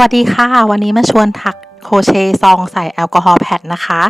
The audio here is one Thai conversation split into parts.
วัสดีค่ะ วันนี้มาชวนถักโคเชซองใส่แอลกอฮอล์แพดนะคะ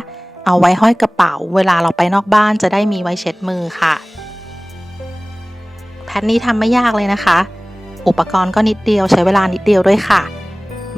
เอาไว้ห้อยกระเป๋า เวลาเราไปนอกบ้านจะได้มีไว้เช็ดมือค่ะ แพดนี้ทำไม่ยากเลยนะคะ อุปกรณ์ก็นิดเดียวใช้เวลานิดเดียวด้วยค่ะ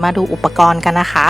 มาดูอุปกรณ์กันนะคะ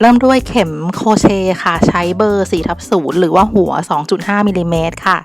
เริ่มด้วยเข็มโคเชค่ะ ใช้เบอร์4ทับ0หรือว่าหัว 2.5มิลลิเมตรค่ะ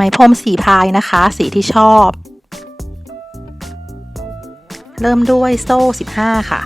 ไหมพรมสีพายนะคะ สีที่ชอบ เริ่มด้วยโซ่ 15 ค่ะ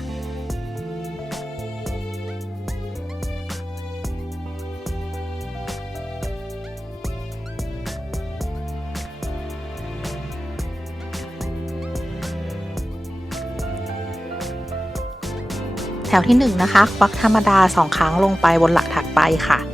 แถวที่1นะคะ ควักธรรมดา 2 ครั้งลงไปบนหลักถัดไปค่ะ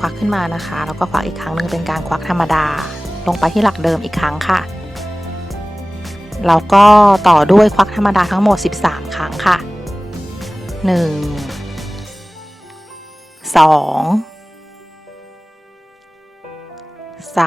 ควักขึ้นมานะคะ แล้วก็ควักอีกครั้งหนึ่งเป็นการควักธรรมดา ลงไปที่หลักเดิมอีกครั้งค่ะแล้วก็ต่อด้วยควักธรรมดาทั้งหมด 13 ครั้งค่ะ 1 2 3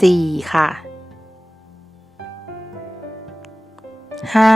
4 ค่ะห้า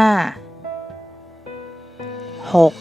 หก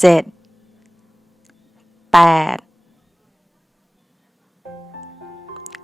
เจ็ดแปด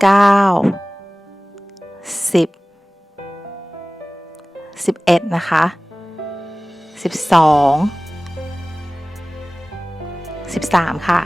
เก้าสิบสิบเอ็ดนะคะสิบสองสิบสามค่ะ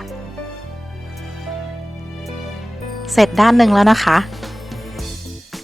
เสร็จด้านหนึ่งแล้วนะคะ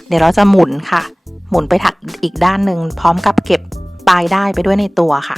เดี๋ยวเราจะหมุนค่ะ หมุนไปถักอีกด้านหนึ่งพร้อมกับเก็บปลายได้ไปด้วยในตัวค่ะ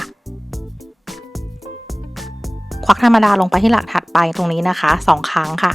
ควักธรรมดาลงไปที่หลักถัดไปตรงนี้นะคะสองครั้งค่ะ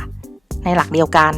ในหลักเดียวกัน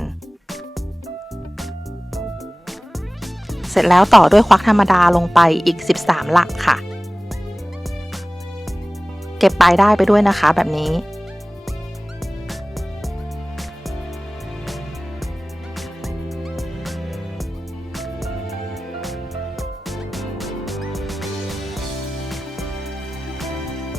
เสร็จแล้วต่อด้วยควักธรรมดาลงไปอีก 13 หลักค่ะ เก็บปลายได้ไปด้วยนะคะแบบนี้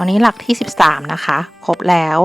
อนนี้หลักที่ 13 นะคะ ครบแล้ว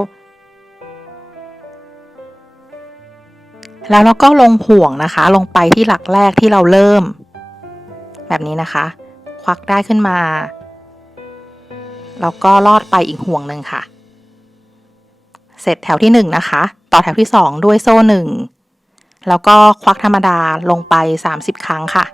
แล้วเราก็ลงห่วงนะคะ ลงไปที่หลักแรกที่เราเริ่ม แบบนี้นะคะ ควักได้ขึ้นมา แล้วก็ลอดไปอีกห่วงหนึ่งค่ะ เสร็จแถวที่ 1 นะคะ ต่อแถวที่ 2 ด้วยโซ่ 1 แล้วก็ควักธรรมดาลงไป 30 ครั้งค่ะ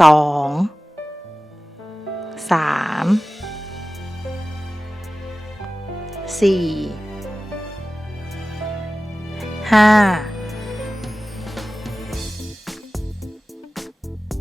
2 สามสี่ห้า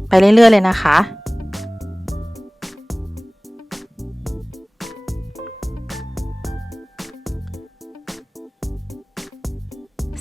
ไปเรื่อย ๆ เลยนะคะ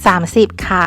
สามสิบค่ะ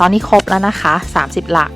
ตอนนี้ครบแล้วนะคะสามสิบหลัก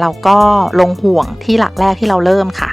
เราก็ลงห่วงที่หลักแรกที่เราเริ่มค่ะ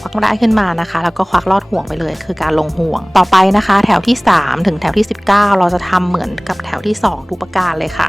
ควักได้ขึ้นมานะคะ แล้วก็ควักลอดห่วงไปเลย คือการลงห่วงต่อไปนะคะ แถวที่ 3 ถึงแถวที่ 19 เราจะทำเหมือนกับแถวที่ 2 ทุกประการเลยค่ะ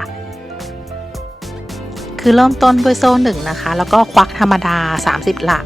คือเริ่มต้นด้วยโซ่หนึ่งนะคะ แล้วก็ควักธรรมดา 30 หลัก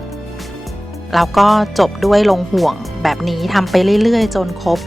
แล้วก็จบด้วยลงห่วงแบบนี้ทำไปเรื่อยๆ จนครบ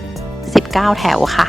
19 แถวค่ะ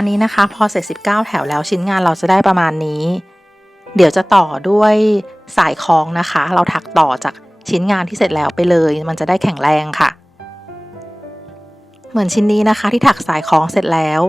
อันนี้นะคะ พอเสร็จ 19 แถวแล้วชิ้นงานเราจะได้ประมาณนี้ เดี๋ยวจะต่อด้วยสายคล้องนะคะ เราถักต่อจากชิ้นงานที่เสร็จแล้วไปเลย มันจะได้แข็งแรงค่ะ เหมือนชิ้นนี้นะคะ ที่ถักสายคล้องเสร็จแล้ว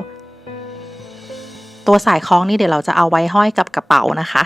ตัวสายคล้องนี่เดี๋ยวเราจะเอาไว้ห้อยกับกระเป๋านะคะ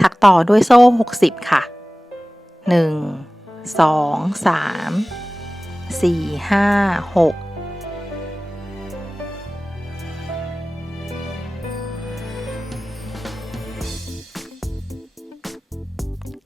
ถักต่อด้วยโซ่ 60 ค่ะ หนึ่งสองสามสี่ห้าหก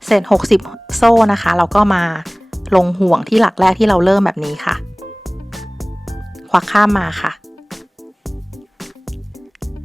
เสร็จ60โซ่นะคะ เราก็มาลงห่วงที่หลักแรกที่เราเริ่มแบบนี้ค่ะ ควักข้ามมาค่ะ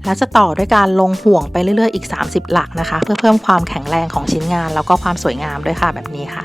แล้วจะต่อด้วยการลงห่วงไปเรื่อยๆอีก 30 หลักนะคะ เพื่อเพิ่มความแข็งแรงของชิ้นงาน แล้วก็ความสวยงามด้วยค่ะแบบนี้ค่ะ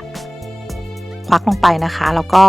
ควักลงไปนะคะ แล้วก็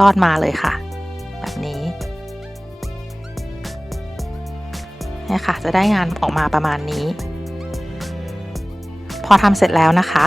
ลอดมาเลยค่ะ แบบนี้เนี่ยค่ะ จะได้งานออกมาประมาณนี้ พอทำเสร็จแล้วนะคะ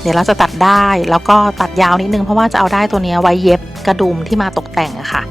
เดี๋ยวเราจะตัดได้แล้วก็ตัดยาวนิดนึงเพราะว่าจะเอาได้ตัวนี้ไว้เย็บกระดุมที่มาตกแต่งอะค่ะ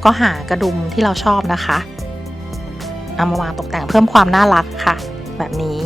แล้วก็หากระดุมที่เราชอบนะคะเอามาวางตกแต่งเพิ่มความน่ารักค่ะ แบบนี้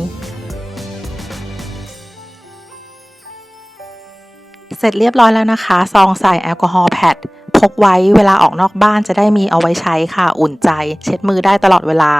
เสร็จเรียบร้อยแล้วนะคะ ซองใส่แอลกอฮอล์แพดพกไว้เวลาออกนอกบ้านจะได้มีเอาไว้ใช้ค่ะ อุ่นใจ เช็ดมือได้ตลอดเวลา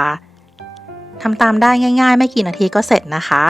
ทำตามได้ง่าย ๆ ไม่กี่นาทีก็เสร็จนะคะ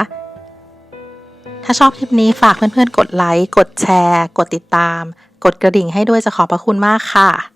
ถ้าชอบคลิปนี้ฝากเพื่อนๆ กดไลค์ กดแชร์ กดติดตาม กดกระดิ่งให้ด้วยจะขอบพระคุณมากค่ะ